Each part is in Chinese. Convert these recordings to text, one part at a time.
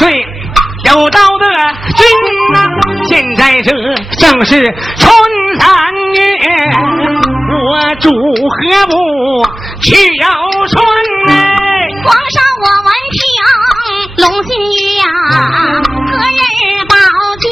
岁。有道德君呐、现在这正是春三月，我主何不去游春哎？皇上，我闻听龙心玉呀，何日保驾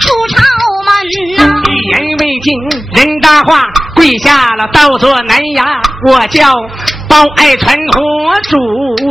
出朝门呐、一言未尽，人答话，跪下了，倒坐南衙。我叫包爱臣和主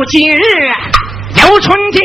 今日游春景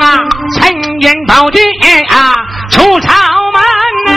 啊，陈元宝殿啊，出朝门哎。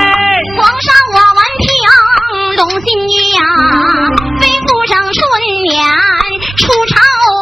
皇上，我闻听龙心玉呀，吩咐上春年出朝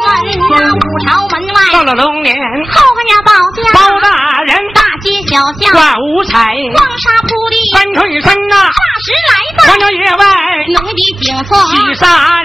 门啊、五朝门外。到了龙年，后个呀保驾，包大人大街小巷挂五彩，黄沙铺地，三春身呐，霎时来到荒郊野外浓的景色，喜杀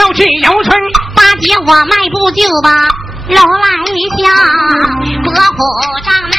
要去游春，八姐我迈步就把楼来下，伯虎帐内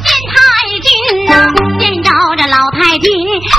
见太君呐、见着这老太君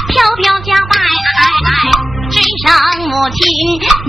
飘飘加拜，追上母亲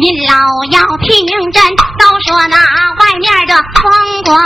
您老要听真，都说那外面的风光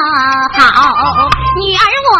好，女儿我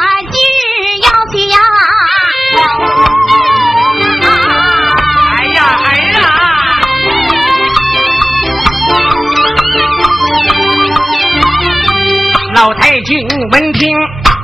听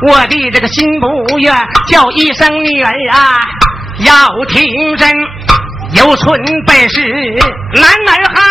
我的这个心不悦，叫一声女儿啊，要听真。有春本是男儿汉，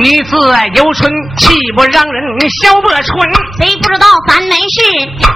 女子有春岂不让人消不春？谁不知道咱们是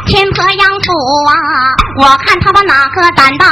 天婆杨府啊？我看他们哪个胆大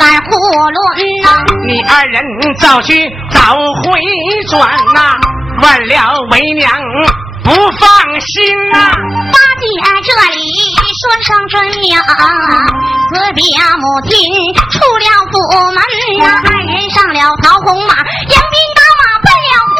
敢囫囵呐？你二人早去早回转呐、乱了为娘不放心呐、八戒这里说声准呀，辞别母亲出了府门呐，二人上了桃红马，迎兵打马奔了黄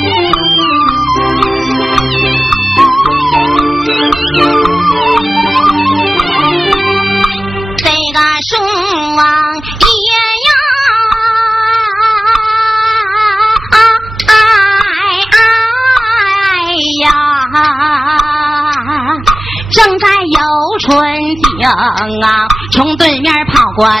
等啊，从对面跑过来，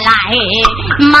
马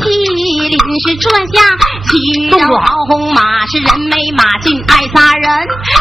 麒麟是坐下骑着红马，是人美马俊爱杀人。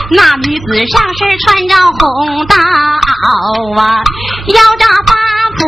那女子上身穿着红大袄啊，腰扎八股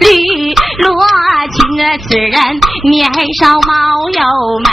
绿罗裙。此人年少貌又美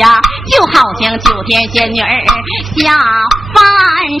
呀，就好像九天仙女下凡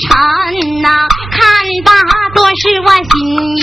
尘呐。看罢多是我心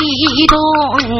一动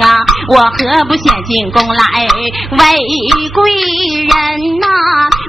啊，我何不先进宫来为贵人呐？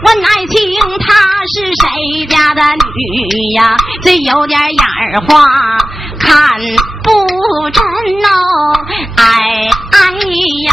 问爱情她是谁家的女呀？这有点眼儿花，看不真哦，哎哎呀！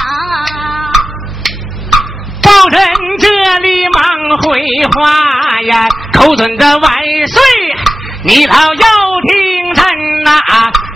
老臣这里忙回话呀，口准的万岁，你老要听真呐，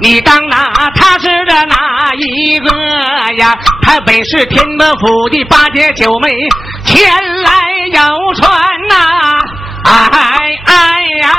你当哪他是的哪一个呀？他本是天伯府的八姐九妹，前来有船呐，哎哎呀！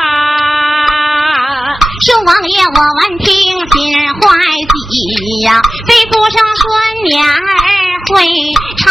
恕王爷我闻听心怀喜呀，对夫生孙女儿。回朝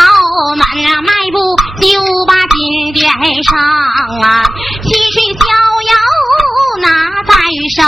门啊，迈步就把金殿上啊，七岁逍遥难在手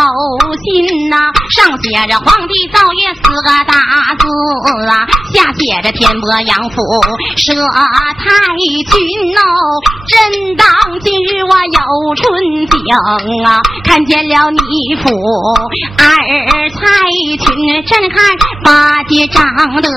心呐，上写着皇帝造业四个大字啊，下写着天波杨府舍太君哦，真当今日我有春景啊，看见了你府二太君，真看八戒长得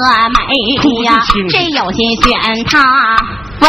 美呀。谁有心选他为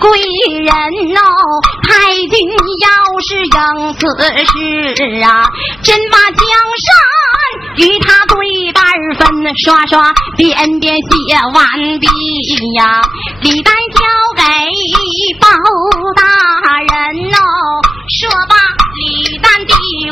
贵人哦？太君要是应此事啊，真把江山与他对半分，刷刷点点写完毕呀，礼单交给包大人哦，说吧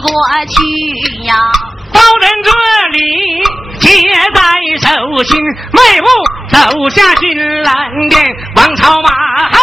过去呀。包拯这里接在手心，迈步走下金銮殿，王朝马汉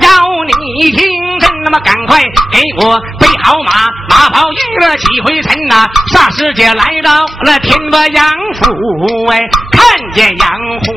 要你听真，那么赶快给我备好马，马跑预了几回尘呐。霎时间来到了天波杨府，哎，看见杨红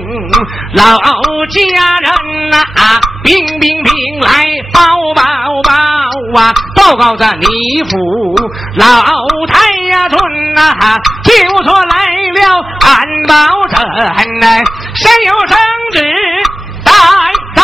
老家人呐，兵兵兵来报报报啊，报告着你府老太呀尊。呐，就说来了安保镇呐，谁有圣旨带在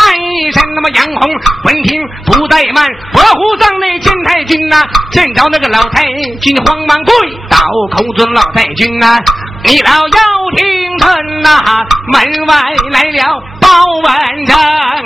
身？那么杨红闻听不怠慢，伯虎帐内见太君呐，见着那个老太君慌忙跪倒，口尊老太君呐，你老要听臣呐，门外来了报文正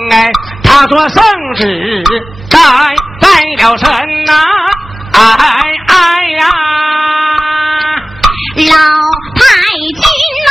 哎，他说圣旨带在了身呐，哎哎呀。老太君呐，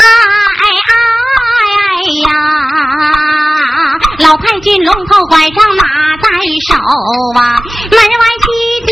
哎哎呀！老太君龙头拐杖拿在手啊，门外七件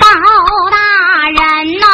包大人哦，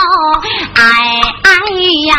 哎哎呀！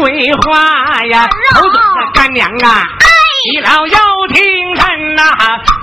忙回话呀，头子干娘啊，你老要听真呐。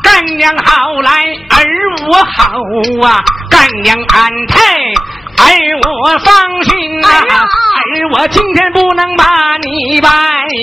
干娘好来，儿我好啊！干娘安泰，儿我放心啊！儿我今天不能把你拜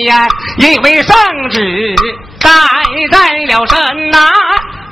呀，因为圣旨带在了身呐！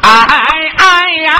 哎哎呀！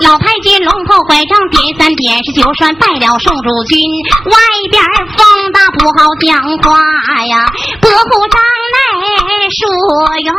老太监龙头拐杖点三点是就算拜了宋主君，外边风大不好讲话呀，伯虎帐内说怨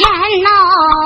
言哦，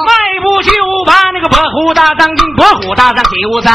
迈步就把那个伯虎大将军伯虎大将就在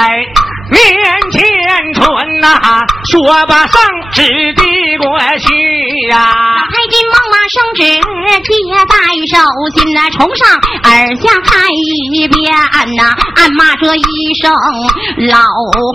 面前传呐，说把圣旨递过去呀，老太君忙马圣旨接在手心呐，从上而下看一遍呐，暗骂这一。声老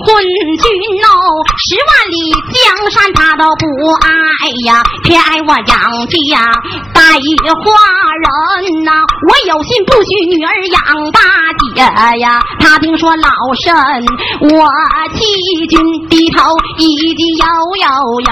昏君哦，十万里江山他都不爱呀，偏爱我杨家带花人呐。我有心不许女儿养大姐呀。他听说老身我欺君低头一句有有有，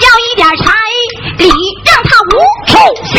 要一点彩礼让他无处行。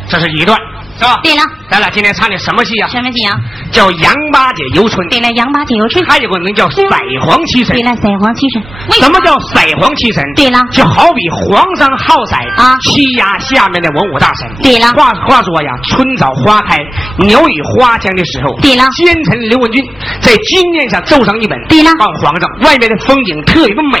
这是一段。是吧？对了，咱俩今天唱的什么戏呀？什么戏啊？叫杨八姐游春。对了，杨八姐游春。还有个名叫赛黄七神。对了，赛黄七神。什么叫赛黄七神？对了，就好比皇上好赛啊，欺压下面的文武大臣。对了，话话说呀，春早花开，鸟语花香的时候。对了，奸臣刘文俊在金殿上奏上一本。对了，告皇上，外面的风景特别的美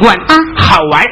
观啊，好玩。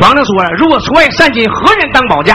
皇上说了，如果出外善金，何人当保驾？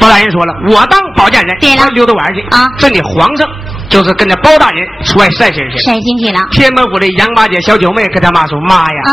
包大人说了，我当保驾人，对了，溜达玩去啊。这你皇上就是跟着包大人出外晒身去，晒金去了。天门府的杨八姐小九妹跟他妈说：“妈呀，啊，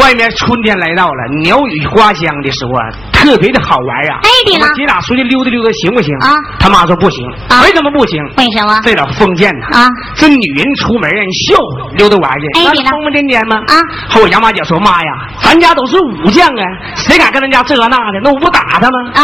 外面春天来到了，鸟语花香的时候啊，特别的好玩啊。哎，对了，我们姐俩出去溜达溜达行不行？啊，他妈说不行。啊，为什么不行？为什么？这老封建呐。啊，这女人出门人笑话溜达玩去，哎，对了，疯疯癫癫吗？啊，后我杨八姐说：“妈呀，咱家都是武将啊，谁敢跟咱家这那的？那我不打他吗？”啊。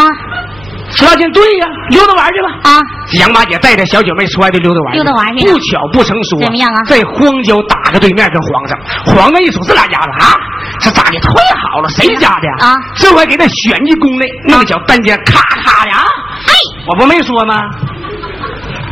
石大金，对呀，溜达玩去吧。啊，杨八姐带着小姐妹出来就溜达玩。溜达玩去。不巧不成书。怎么样啊？在荒郊打个对面跟皇上，皇上一瞅这俩家伙啊，这咋的？忒好了，谁家的啊？这回给他选进宫内，那个小单间咔咔的啊！哎，我不没说吗？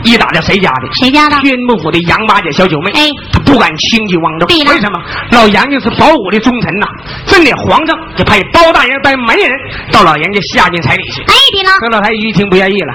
一打听谁家的？谁家的？天目府的杨八姐小九妹。哎，他不敢轻举妄动。对为什么？老杨家是保武的忠臣呐，朕的皇上就派包大人带媒人到老杨家下进彩礼去。哎，对了。这老太一听不愿意了，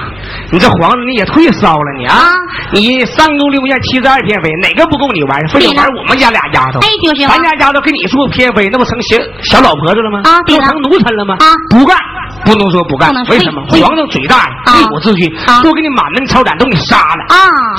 你这皇上你也忒骚了你啊！你三宫六院七十二偏妃，哪个不够你玩？非得玩我们家俩丫头？哎，就是咱家丫头跟你说偏妃，那不成小小老婆子了吗？啊，对了。成奴才了吗？啊，不干，不能说不干。为什么？皇上嘴大呀，一股之君，都给你满门抄斩，都给你杀了啊！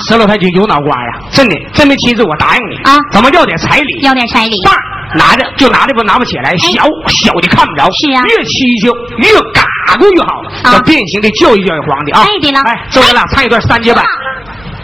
佘老太君有脑瓜呀！真的，真没亲自我答应你啊！咱们要点彩礼？要点彩礼。大拿着就拿着不拿不起来，小小的看不着。是啊，越蹊跷越嘎咕越好，要变形的教育教育皇帝啊！哎，对了，哎，这我俩唱一段三节版。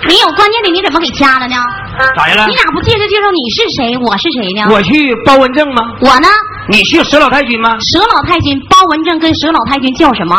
你有关键的，你怎么给掐了呢？咋的了？你咋不介绍介绍你是谁，我是谁呢？我去包文正吗？我呢？你去佘老太君吗？佘老太君、包文正跟佘老太君叫什么？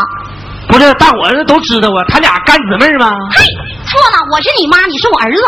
不是，大伙子都知道啊，他俩干姊妹吗？嘿，错了，我是你妈，你是我儿子。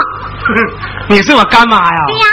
你是我干妈呀？对呀。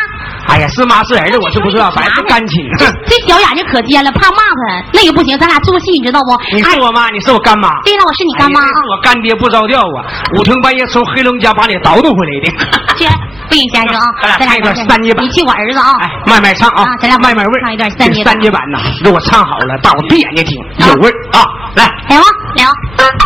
哎呀，是妈是儿子我就不知道，反正是干亲。这小眼睛可尖了，怕骂他，那个不行，咱俩做戏，你知道不？你是我妈，你是我干妈。对了，我是你干妈啊。我干爹不着调啊，五更半夜从黑龙江把你倒腾回来的。去，不行，先生啊，咱俩唱一段三节版。你去我儿子啊。哎，慢慢唱啊，咱俩慢慢味唱一段三节三节版呐，给我唱好了，大伙闭眼睛听，有味儿啊！来，来吧，来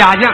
家将。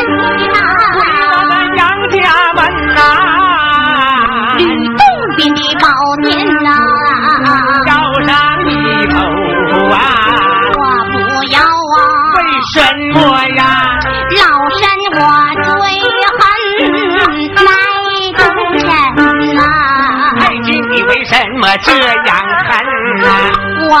我恨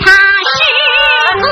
他是个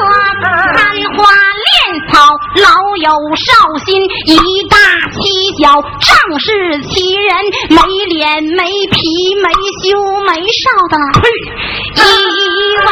贪花恋草老有少心以大欺小仗势欺人没脸没皮没羞没臊的呸一为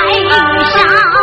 啥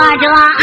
坐着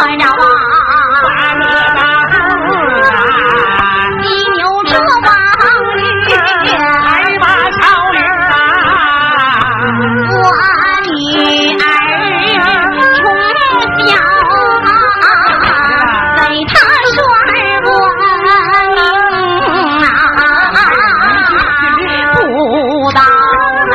Hồi?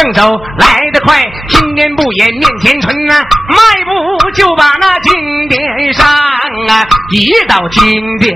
正走来得快，今天不言面前春啊，迈步就把那金殿上啊，一到金殿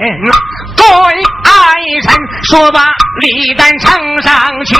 对爱臣说吧，李丹呈上去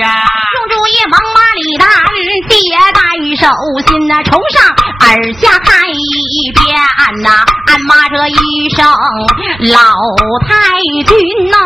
呀。众主也忙把李丹叠在手心呐，从上而下看一遍呐，暗骂这一声老太君哦，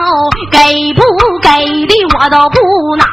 给不给？的我都不恼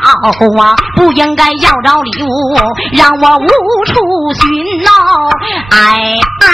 啊，不应该要着礼物，让我无处寻哦。哎哎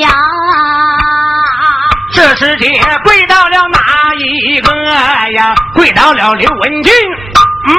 呀，师姐跪到了哪一个呀？跪到了刘文俊，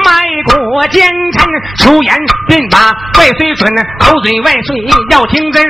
卖国奸臣，出言便把万岁准，口嘴万岁要听真。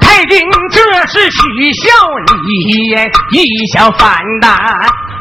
太君这是取笑你，一小反胆。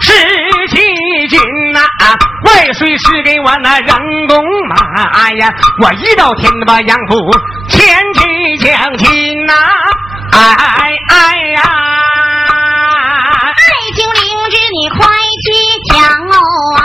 十七军呐，万岁是给我那人工马呀！我一到天把杨府前去将亲呐，哎哎呀！知，你快去抢哦啊！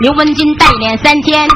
刘文金带领三千御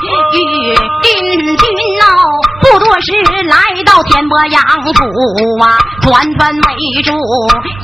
军军哦。不多时，来到天波杨府啊，团团围住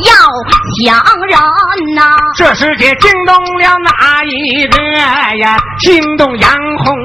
要抢人呐。这世界惊动了哪一个呀？惊动杨红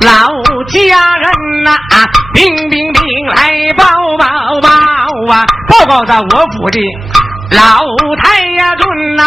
老家人呐！兵兵兵来报报报啊！报告到我府的老太呀尊呐，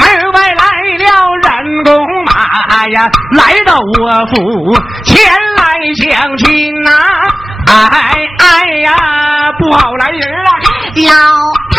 门外来了人工马呀，来到我府前来相亲呐！哎哎呀，不好来人啊！老太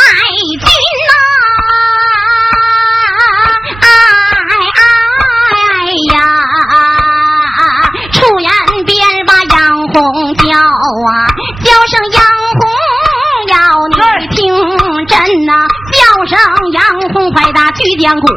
鼓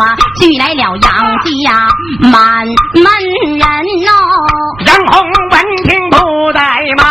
啊，聚来了杨家满门人哦，杨红闻听不。怠慢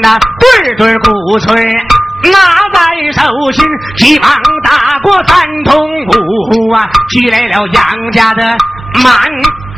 呐，对对鼓吹拿在手心，急忙打过三通鼓啊，聚来了杨家的满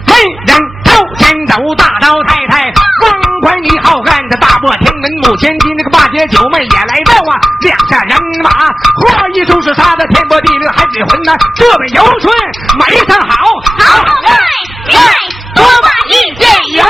门人。先走大刀太太，光怀你好汉的大破天文门母千金，那个八姐九妹也来到啊，两下人马，哗一出是杀的天波地裂海鬼魂呐、这位游春没上好，好，来来，多把一剑游。